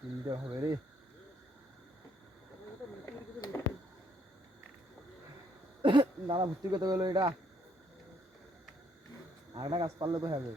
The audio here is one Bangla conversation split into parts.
কিনতে হবে রে। দাদা, ভর্তি করতে গেলো এটা। আর একটা গাছ পারলে তো হবে?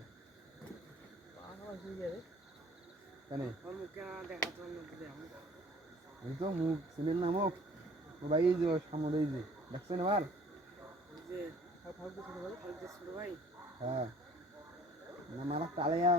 এই তো মুখ চিনেন না মুখ ও ভাই, এই যে সামনে এই যে। দেখছেন এবার? হ্যাঁ। না মারা কালিয়া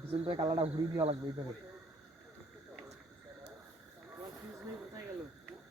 পিছন থেকে কালাটা ঘুরিয়ে দেওয়া লাগবে এইভাবে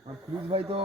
আর ফ্রিজ ভাই তো।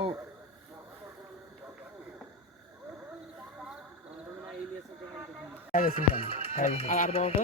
আর বড়টা?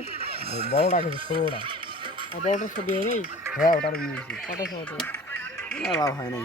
বড়টা খেয়েছে ষোলোটা। আর বড়টা ছবি হয় নাই? হ্যাঁ ওটার দিয়েছি। কটা সময় লাভ হয় নাই।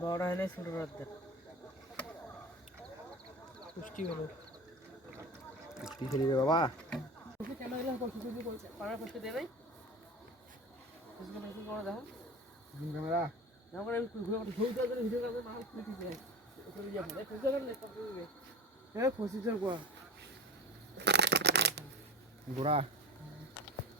বড় হয় নাই ছোট পুষ্টি হলো। বাবা। কেন পাড়ার দেবে। বড় দেখো। গোড়া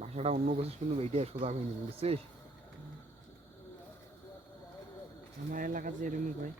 বাসাটা অন্য কিছু শুনে এইটাই সোজা হয়নি বুঝছিস? আমার এলাকাতে এরকম ভাই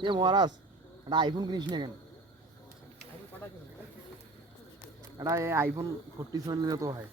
এ মহারাজ একটা আইফোন কিনিস না কেন? একটা এই আইফোন ফোরটি সেভেন তো হয়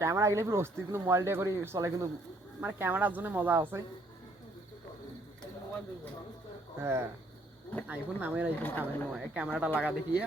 ক্যামেরা গেলে ফির অস্থির কিন্তু মোবাইলটা করে চলে কিন্তু মানে ক্যামেরার জন্য মজা আছে হ্যাঁ আইফোন নামের আইফোন কামের নয় ক্যামেরাটা লাগা দেখিয়ে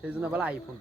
সেই জন্য বলে আইফোন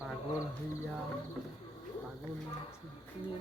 পাগল হইয়া পাগল চিঠি না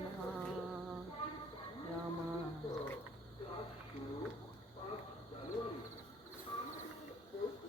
আমার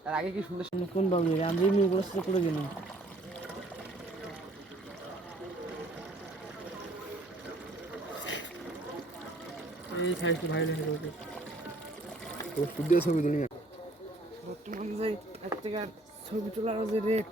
তার আগে কি সুন্দর কোন বাবু আমি সাথে করে গেলাম। এই সাইজটা ভাই লাগে ছবি তুলি না। বর্তমান যে এক থেকে ছবি তোলার যে রেট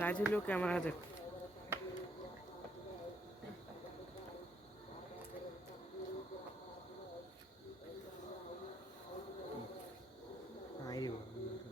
প্রাইজ হলেও ক্যামেরা দেখ নাই রে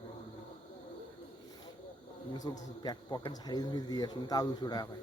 বাবা পকেট ঝাড়িয়ে ধরে দিয়ে আসুন তাও দুশো টাকা পাই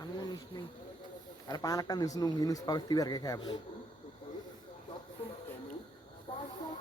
আমিও নিস নেই আরে পান একটা নিউজ নিউজ পাবে তিবারকে খায়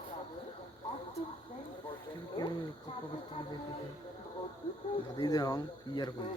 ভাই কেউ পকেট থেকে দেখে ধাদি যে রং কি আর করি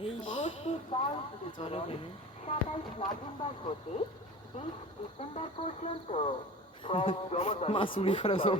এই চলো কেন সাতাইশ নভেম্বর হতে বিশ ডিসেম্বর পর্যন্ত মা চুরি করে সব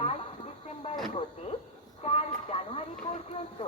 বাইশ ডিসেম্বর হতে জানুয়ারি পর্যন্ত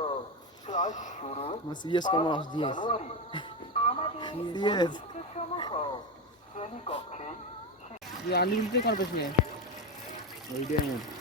মা সিরিয়াস কম রস দিয়েস আমাদের সিরিয়াস সমূহ আনলিমিটেড করবে সে ওইটাই আমার।